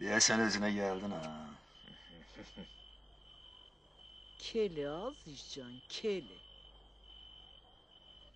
Deyəsən özünə gəldin ha. keli Azizcan, keli.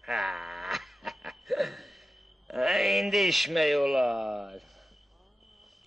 İndi içmək olar.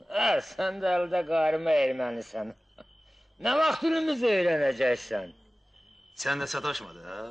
Ə, sən də əldə qarımə ermənisən. Nə vaxt dilimizi öyrənəcəksən? Sən də sataşmadı, hə?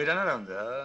Öyrənərəm də, hə?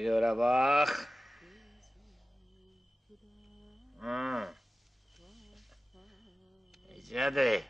Bir ora bak. Ha. Necədir?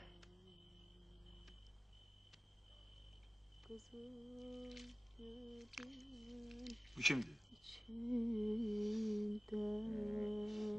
Bu kimdi?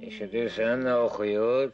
Eşidirsən ne oxuyur?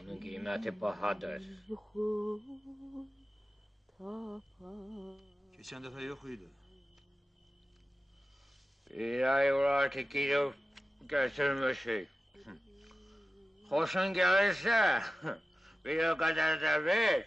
Onun qiyməti bahadır. Geçen defa yok uydu. Ay olar ki gidip götürmüşük. Hoşun gelirse bir o kadar da ver.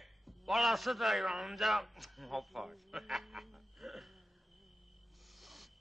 Balası da yanında hopar.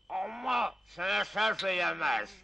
Ama sana sarf edemez.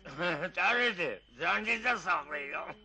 Deridir. Zencide saklıyor.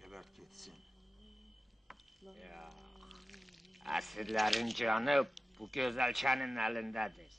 Gebert gitsin. Ya, Əsirlərin canı bu gözəlçənin əlindədir.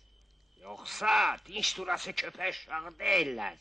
Yoxsa dinç durası köpək uşağı deyirlər.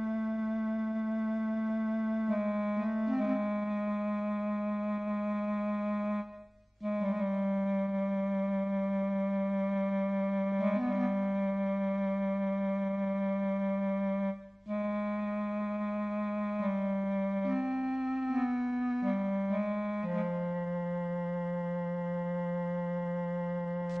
フ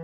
ッ。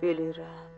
Bilirəm.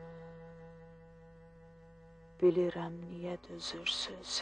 Bilirəm niyə dözürsüz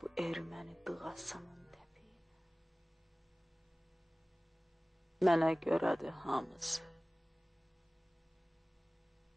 bu erməni dığasının təpiyinə. Mənə görədir hamısı.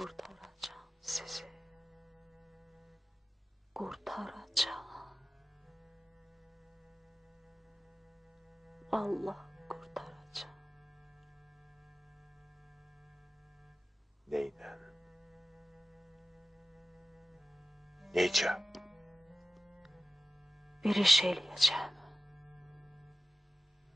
Qurtaracağam sizi. Qurtaracağam. Allah Neyce? Bir iş eləyəcəm.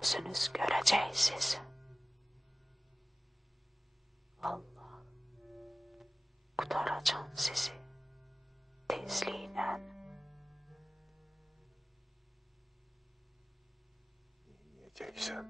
Özünüz göreceksiniz. Allah kurtaracağım sizi. Tezliğine. Yiyeceksen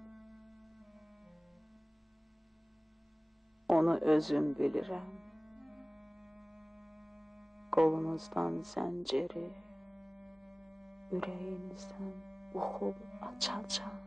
Onu özüm bilirəm. Qolunuzdan zənciri, ürəyinizdən buxul açacağam.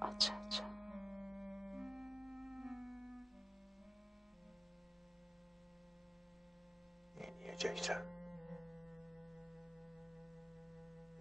Açacağam. ne yiyeceksen.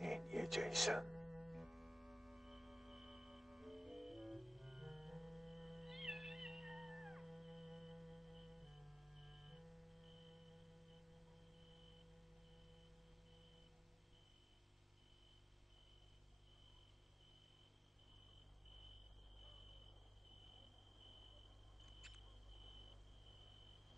Ne yiyeceksen.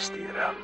Görmek istiyorum.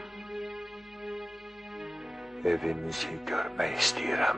Evimizi görmek istiyorum.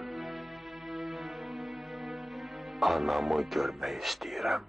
Anamı görmek istiyorum.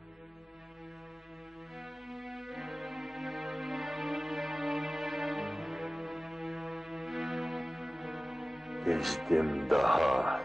Gezdim daha.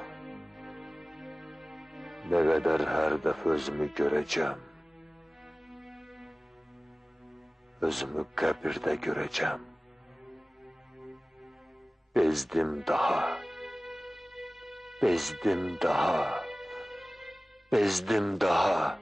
Ne kadar her defa özümü göreceğim. Özümü kabirde göreceğim. Bezdim daha. Bezdim daha. Bezdim daha.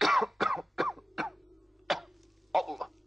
Allah.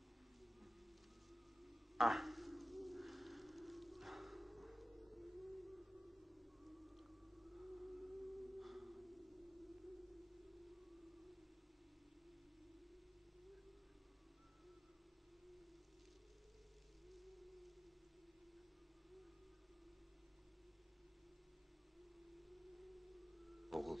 Oğul.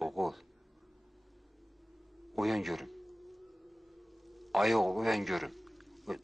Oğul. Görüm. Ay oğul uyan görüm.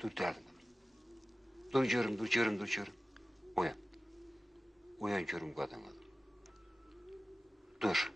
Dur derdim. Dur görüm, dur görüm, dur görüm. Uyan. Uyan görüm kadın adam. Dur.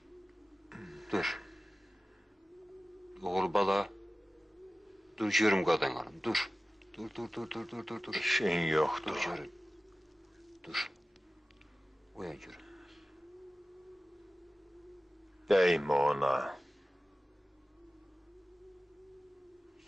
Dur. Oğul bala. Dur görüm kadın adam. Dur. Dur, dur, dur, dur, dur, dur, dur. İşin yoktu. Dur görüm. Dur. Uyan görüm. Değme ona.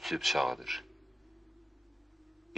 Süp sağıdır.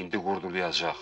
İndi kurdulayacak.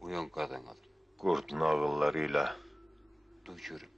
Uyan kadın alın. Kurtun ağıllarıyla. Dur yürüm.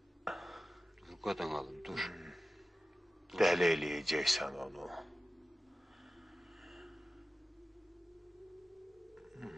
Dur kadın alın dur. dur. Deli eleyeceksen onu. Hmm.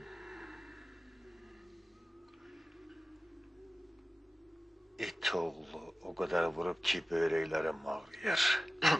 İt oğlu o kadar vurup ki böreklerim ağrıyor.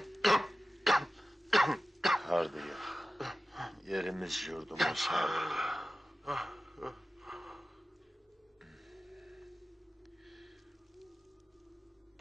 Hardı ya. Yerimiz yurdumuz hardır.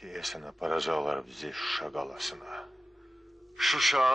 Deyəsən aparacaqlar bizi Şuşa qalasına. Şuşa.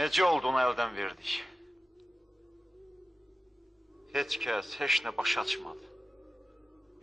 Necə olduğunu əldən verdik. Heç kəs heç nə başa açmadı.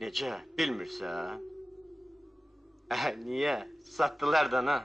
Necə? Bilmirsən? Ə, niyə? Satdılar da nə?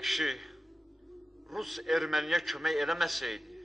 Əşi, Rus erməniyə kömək eləməsəydi,